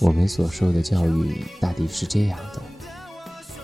我们所受的教育大抵是这样的：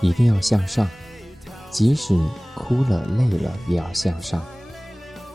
一定要向上，即使哭了累了也要向上。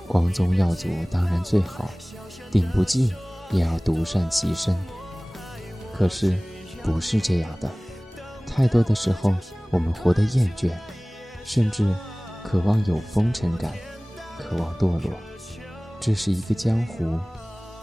光宗耀祖当然最好，顶不进也要独善其身。可是，不是这样的。太多的时候，我们活得厌倦，甚至渴望有风尘感，渴望堕落。这是一个江湖，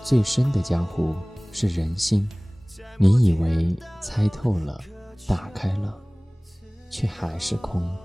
最深的江湖是人心。你以为猜透了，打开了，却还是空，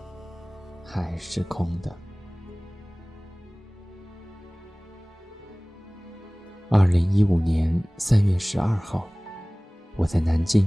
还是空的。二零一五年三月十二号，我在南京，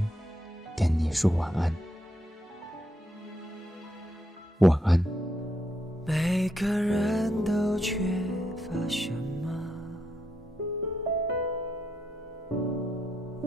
跟你说晚安。晚安。每个人都缺乏什么，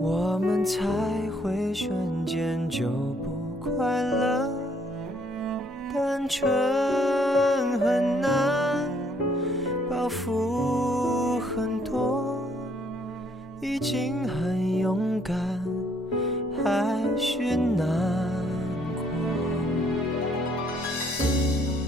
我们才会瞬间就不快乐？单纯很难，包袱很多，已经很勇敢，还是难过。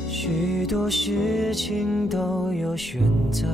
许多事情都有选择，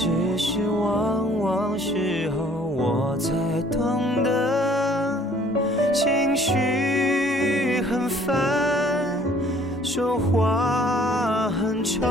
只是往往时候我才懂得，情绪很烦，说话很冲，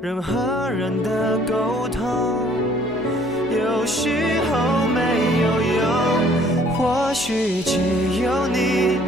人和人的沟通有时候没有用，或许只有你。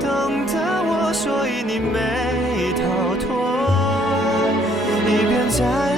懂得我，所以你没逃脱。一边在，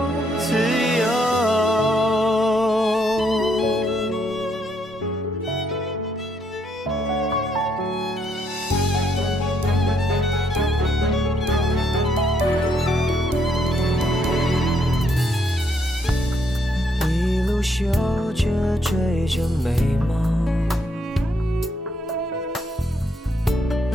追着美梦，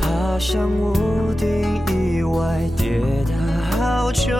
爬上屋顶，意外跌得好重，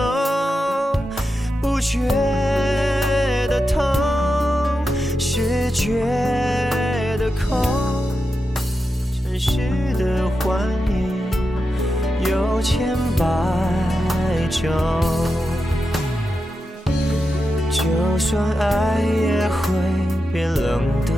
不觉得痛，是觉得空。城市的幻影有千百种。就算爱也会变冷的，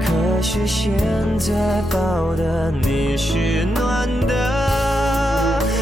可是现在抱的你是暖的，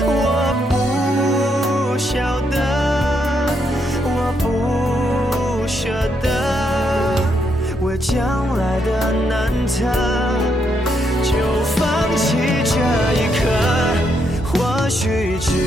我不晓得，我不舍得，为将来的难测，就放弃这一刻，或许只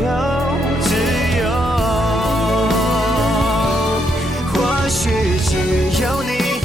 有自由或许只有你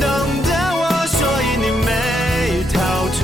懂得我所以你没逃脱。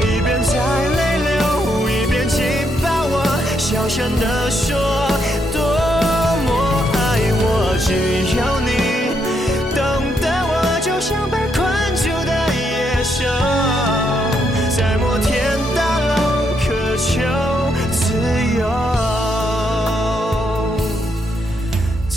一边在泪流一边紧抱我小声地说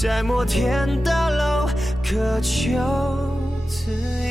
在摩天大楼渴求自由。